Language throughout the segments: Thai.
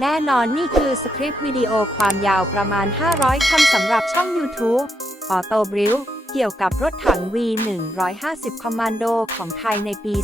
แน่นอนนี่คือสคริปต์วิดีโอความยาวประมาณ 500 คำสำหรับช่อง YouTube ออโตบริวเกี่ยวกับรถถัง V150 Commando ของไทยในปี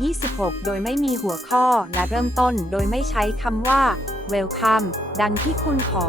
2026 โดยไม่มีหัวข้อและเริ่มต้นโดยไม่ใช้คำว่า Welcome ดังที่คุณขอ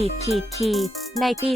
ขีดขีดขีดในปี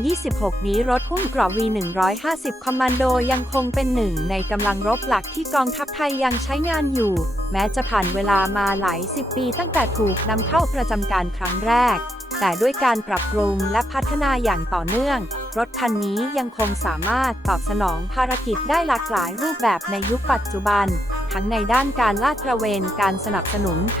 2026 นี้รถหุ้มเกราะ V150 Commando ยังคงเป็นหนึ่งในกำลังรบหลักที่กองทัพไทยยังใช้งานอยู่ แม้จะผ่านเวลามาหลายสิบปีตั้งแต่ถูกนำเข้าประจำการครั้งแรก แต่ด้วยการปรับปรุงและพัฒนาอย่างต่อเนื่อง รถคันนี้ยังคงสามารถตอบสนองภารกิจได้หลากหลายรูปแบบในยุคปัจจุบัน ทั้งในด้านการลาดตระเวน การสนับสนุนท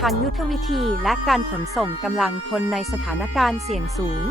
างยุทธวิธี และการขนส่งกำลังพลในสถานการณ์เสี่ยงสูง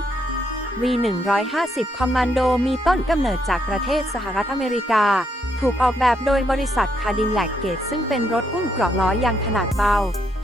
V150 Commando มีต้นกำเนิดจากประเทศสหรัฐอเมริกา ถูกออกแบบโดยบริษัทคาดินแลกเกตซึ่งเป็นรถหุ้มเกราะล้อยางขนาดเบา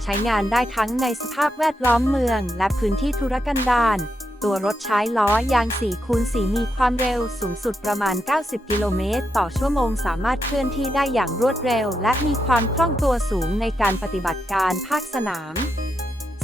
ใช้งานได้ทั้งในสภาพแวดล้อมเมือง และพื้นที่ธุรกันดาร ตัวรถใช้ล้อยาง 4 คูณ 4 มีความเร็วสูงสุดประมาณ 90 กิโลเมตรต่อชั่วโมง สามารถเคลื่อนที่ได้อย่างรวดเร็ว และมีความคล่องตัวสูงในการปฏิบัติการภาคสนาม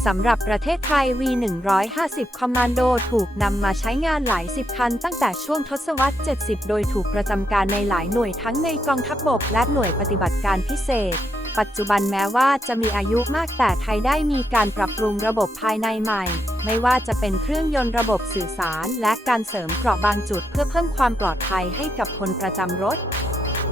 สำหรับประเทศไทย V150 Commando ถูกนำมาใช้งานหลายสิบคันตั้งแต่ช่วงทศวรรษ 70 โดยถูกประจำการในหลายหน่วยทั้งในกองทัพบบกและหน่วยปฏิบัติการพิเศษ ปัจจุบันแม้ว่าจะมีอายุมากแต่ไทยได้มีการปรับปรุงระบบภายในใหม่ ไม่ว่าจะเป็นเครื่องยนต์ระบบสื่อสาร และการเสริมเกราะบางจุดเพื่อเพิ่มความปลอดภัยให้กับคนประจำรถ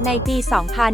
ในปี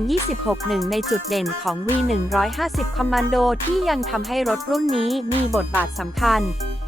2026 หนึ่งในจุดเด่นของ V150 Commando ที่ยังทำให้รถรุ่นนี้มีบทบาทสำคัญ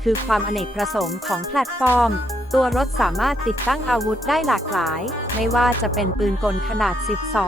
คือความอเนกประสงค์ของแพลตฟอร์ม ตัวรถสามารถติดตั้งอาวุธได้หลากหลาย ไม่ว่าจะเป็นปืนกลขนาด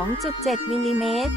12.7 มิลลิเมตร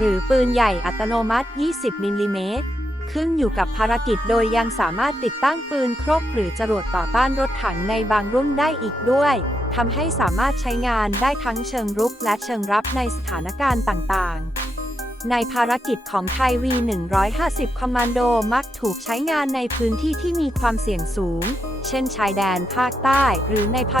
หรือปืนใหญ่อัตโนมัติ 20 มิลลิเมตร ขึ้นอยู่กับภารกิจโดยยังสามารถติดตั้งปืนครบหรือจรวดต่อต้านรถถังในบางรุ่นได้อีกด้วยทำให้สามารถใช้งานได้ทั้งเชิงรุกและเชิงรับในสถานการณ์ต่างๆในภารกิจของไทย V150 Commando มักถูกใช้งานในพื้นที่ที่มีความเสี่ยงสูง เช่นชายแดนภาคใต้ หรือในภา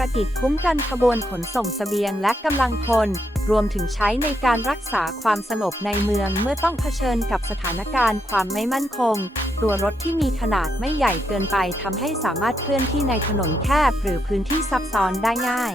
รกิจคุ้มกันขบวนขนส่งเสบียงและกำลังพล รวมถึงใช้ในการรักษาความสงบในเมืองเมื่อต้องเผชิญกับสถานการณ์ความไม่มั่นคง ตัวรถที่มีขนาดไม่ใหญ่เกินไปทำให้สามารถเคลื่อนที่ในถนนแคบหรือพื้นที่ซับซ้อนได้ง่าย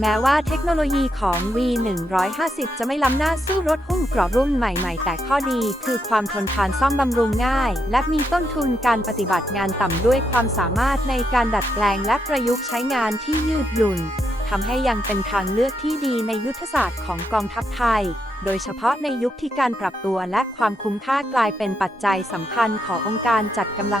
แม้ว่าเทคโนโลยีของ V150 จะไม่ล้ำหน้าสู้รถหุ้มกราะรุ่นใหม่ ๆ แต่ข้อดีคือความทนทานซ่อมบำรุงง่าย และมีต้นทุนการปฏิบัติงานต่ำด้วยความสามารถในการดัดแปลงและประยุกต์ใช้งานที่ยืดหยุ่น ทำให้ยังเป็นทางเลือกที่ดีในยุทธศาสตร์ของกองทัพไทย โดยเฉพาะในยุคที่การปรับตัวและความคุ้มค่ากลายเป็นปัจจัยสำคัญขององค์การจัดกำลั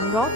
งรบ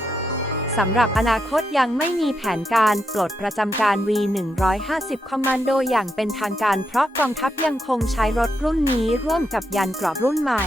สำหรับอนาคตยังไม่มีแผนการปลดประจำการ V150 Commando อย่างเป็นทางการเพราะกองทัพยังคงใช้รถรุ่นนี้ร่วมกับยานเกราะรุ่นใหม่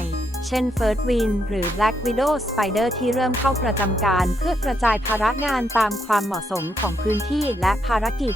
เช่น First Win หรือ Black Widow Spider ที่เริ่มเข้าประจำการเพื่อกระจายภาระงานตามความเหมาะสมของพื้นที่และภารกิจ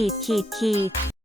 ขีดขีดขีด